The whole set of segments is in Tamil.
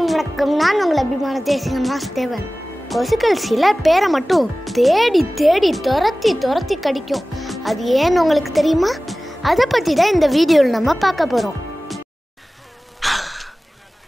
அனைவருக்கும் வணக்கம். நான் உங்கள் அபிமான தேசிகன் வாசுதேவன் கொசுக்கள் சில பேரை மட்டும் தேடி தேடி துரத்தி துரத்தி கடிக்கும். அது ஏன்னு உங்களுக்கு தெரியுமா? அதை பற்றி தான் இந்த வீடியோவில் நம்ம பார்க்க போகிறோம்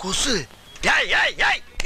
கொசு.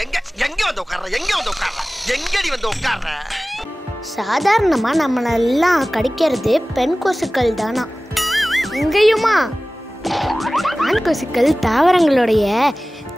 எங்க எங்க வந்து உட்கார்ற? எங்க வந்து உட்கார்ற? எங்கடி வந்து உட்கார்ற? சாதாரணமாக நம்மளெல்லாம் கடிக்கிறது பெண் கொசுக்கள் தானா? இங்கேயுமா ஆண் கொசுக்கள் தாவரங்களுடைய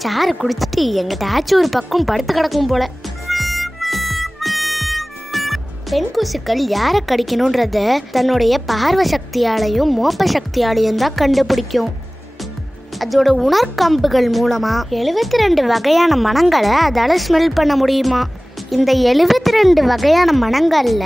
சாறு குடிச்சிட்டு எங்கிட்டாச்சும் ஒரு பக்கம் படுத்து கிடக்கும் போல. பெண் கொசுக்கள் யாரை கடிக்கணுன்றத தன்னுடைய பார்வை சக்தியாலையும் மோப்ப சக்தியாலையும் தான் கண்டுபிடிக்கும். அதோட உணர்கம்புகள் மூலமாக எழுபத்தி ரெண்டு வகையான மனங்களை அதால் ஸ்மெல் பண்ண முடியுமா? இந்த எழுபத்தி ரெண்டு வகையான மனங்களில்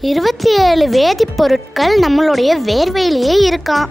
இருபத்தி ஏழு வேதிப்பொருட்கள் நம்மளுடைய வேர்வையிலேயே இருக்கான்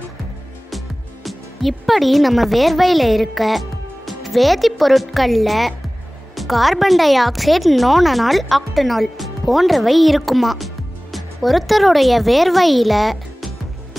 இப்படி நம்ம வேர்வையில் இருக்க வேதிப்பொருட்களில் கார்பன் டை ஆக்சைடு நோனனால் ஆக்டனால் போன்றவை இருக்குமா? ஒருத்தருடைய வேர்வையில்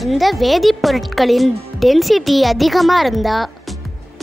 இந்த வேதிப்பொருட்களின் டென்சிட்டி அதிகமாக இருந்தால்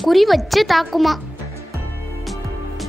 குறி வச்சு தாக்குமா?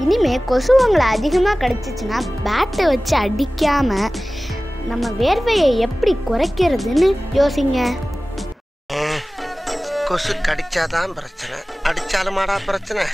இனிமே கொசுவங்களை அதிகமாக கிடச்சிச்சின்னா பேட்டை வச்சு அடிக்காமல் நம்ம வேர்வையை எப்படி குறைக்கிறதுன்னு யோசிங்க. கொசு கடிச்சாதான் பிரச்சனை. அடிச்சாலுமாடா பிரச்சனை?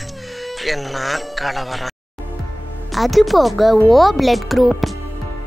என்ன கலவரம்? அதுபோக ஓ பிளட் குரூப்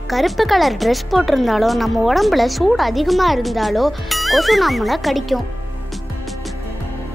கருப்பு கலர் ட்ரெஸ் போட்டிருந்தாலோ நம்ம உடம்புல சூடு அதிகமாக இருந்தாலோ கொசு நம்மளை கடிக்கும்.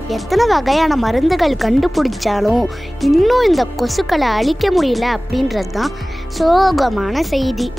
எத்தனை வகையான மருந்துகள் கண்டுபிடிச்சாலும் இன்னும் இந்த கொசுக்களை அழிக்க முடியல அப்படின்றது தான் சோகமான செய்தி.